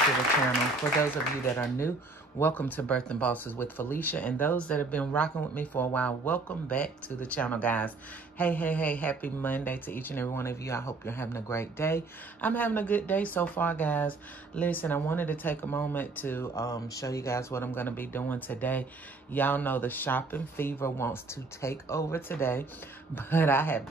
to the channel. For those of you that are new, welcome to Birthing Bosses with Felicia. And those that have been rocking with me for a while, welcome back to the channel, guys. Hey, hey, hey, happy Monday to each and every one of you. I hope you're having a great day. I'm having a good day so far, guys. Listen, I wanted to take a moment to um, show you guys what I'm going to be doing today. Y'all know the shopping fever wants to take over today, but I have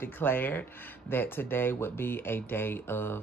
declared that today would be a day of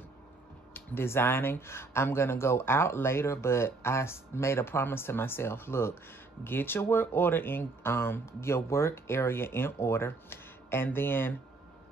designing. I'm going to go out later, but I made a promise to myself. Look, get your work order in, um, your work area in order. And then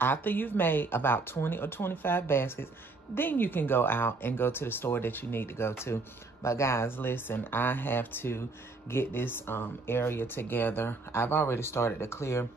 after you've made about 20 or 25 baskets, then you can go out and go to the store that you need to go to. But guys, listen, I have to get this um, area together. I've already started to clear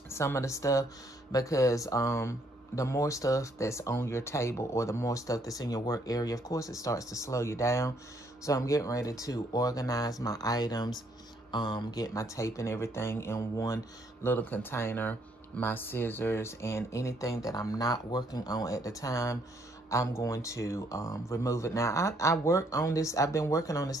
some of the stuff because um, the more stuff that's on your table or the more stuff that's in your work area, of course, it starts to slow you down. So I'm getting ready to organize my items, um, get my tape and everything in one little container, my scissors, and anything that I'm not working on at the time, I'm going to um, remove it. Now, I, I work on this, I've been working on this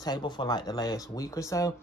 table for like the last week or so.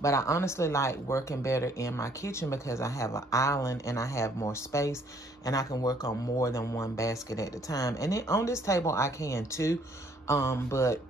But I honestly like working better in my kitchen because I have an island and I have more space and I can work on more than one basket at a time. And then on this table, I can too. Um, but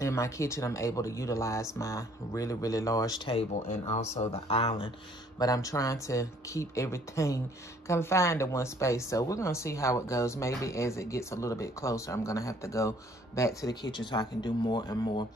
in my kitchen, I'm able to utilize my really, really large table and also the island. But I'm trying to keep everything confined to one space. So we're going to see how it goes. Maybe as it gets a little bit closer, I'm going to have to go back to the kitchen so I can do more and more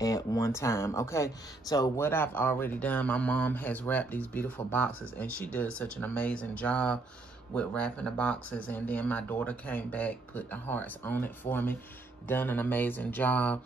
at one time. Okay, so what I've already done, my mom has wrapped these beautiful boxes and she does such an amazing job with wrapping the boxes. And then my daughter came back, put the hearts on it for me, done an amazing job.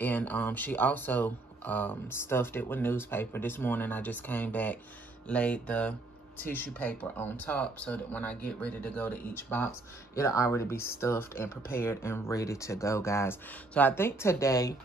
And um, she also um, stuffed it with newspaper. This morning I just came back, laid the tissue paper on top so that when I get ready to go to each box, it'll already be stuffed and prepared and ready to go, guys. So I think today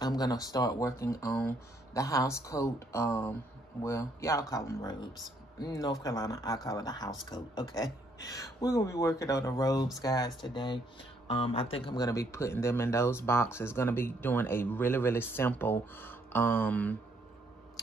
I'm going to start working on the house coat. Um, well, y'all call them robes. North Carolina, I call it a house coat, okay? We're going to be working on the robes, guys, today. Um, I think I'm going to be putting them in those boxes. Going to be doing a really, really simple, um,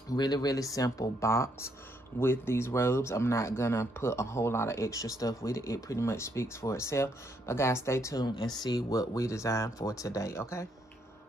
really, really simple box with these robes. I'm not going to put a whole lot of extra stuff with it. It pretty much speaks for itself. But guys, stay tuned and see what we designed for today, okay?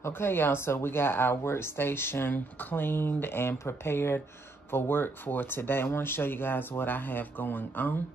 Okay, y'all, so we got our workstation cleaned and prepared for work for today. I want to show you guys what I have going on.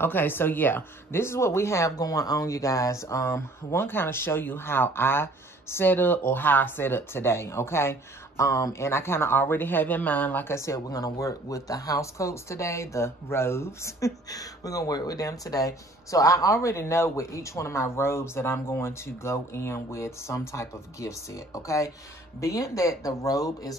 Okay, so yeah, this is what we have going on, you guys. Um, to kind of show you how I set up or how I set up today, okay? Um, and I kind of already have in mind, like I said, we're going to work with the house coats today, the robes. we're going to work with them today. So I already know with each one of my robes that I'm going to go in with some type of gift set, okay? Being that the robe is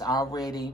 already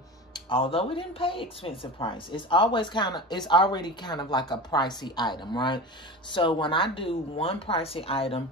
although we didn't pay expensive price, it's always kind of, it's already kind of like a pricey item, right? So when I do one pricey item,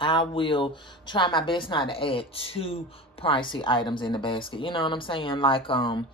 I will try my best not to add two pricey items in the basket. You know what I'm saying? Like, um,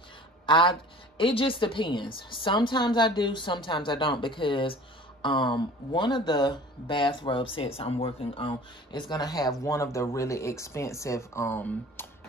I, it just depends. Sometimes I do, sometimes I don't because um one of the bathrobe sets i'm working on is to have one of the really expensive um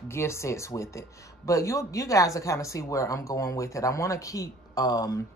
gift sets with it. But you you guys will kind of see where I'm going with it. I want to keep um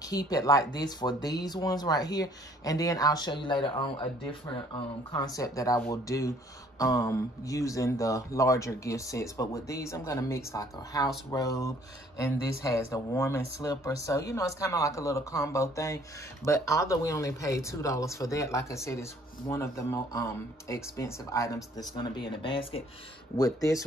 keep it like this for these ones right here. And then I'll show you later on a different um concept that I will do um using the larger gift sets. But with these i'm gonna mix like a house robe and this has the warming slipper. So you know it's kind of like a little combo thing. But although we only paid two dollars for that like i said it's one of the more um expensive items that's going to be in the basket. With this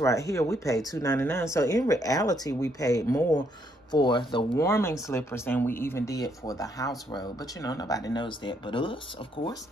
right here we paid two ninety nine. so in reality we paid more for the warming slippers than we even did for the house robe. But, you know, nobody knows that but us, of course.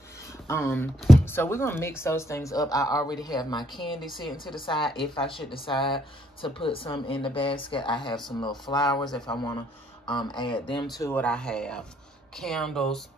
Um, so we're going to mix those things up. I already have my candy sitting to the side. If I should decide to put some in the basket, I have some little flowers if I want to um, add them to it. I have candles.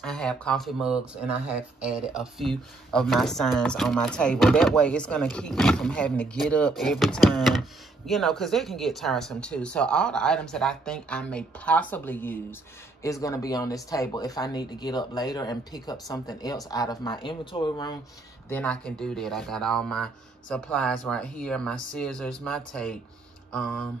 I have coffee mugs and I have added a few of my signs on my table. That way it's going to keep me from having to get up every time, you know, because it can get tiresome too. So all the items that I think I may possibly use is going to be on this table. If I need to get up later and pick up something else out of my inventory room, then I can do that. I got all my supplies right here, my scissors, my tape, um,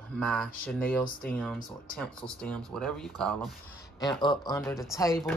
my chenille stems or tinsel stems, whatever you call them. And up under the table,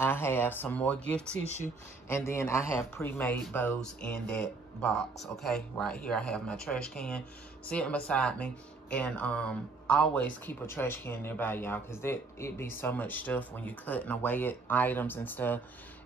I have some more gift tissue. And then I have pre-made bows in that box, okay? Right here, I have my trash can sitting beside me. And um, always keep a trash can nearby, y'all, because it be so much stuff when you're cutting away at items and stuff.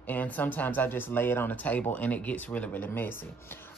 And sometimes I just lay it on the table and it gets really, really messy.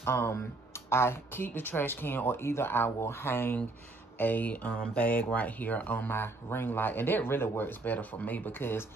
Um, I keep the trash can or either I will hang a um, bag right here on my ring light. And that really works better for me because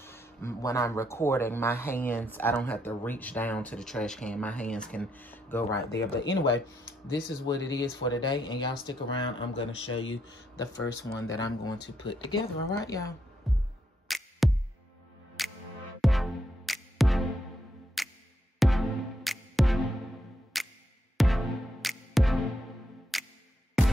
when I'm recording, my hands, I don't have to reach down to the trash can. My hands can go right there. But anyway, this is what it is for today. And y'all stick around. I'm going to show you the first one that I'm going to put together. All right, y'all?